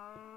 Oh.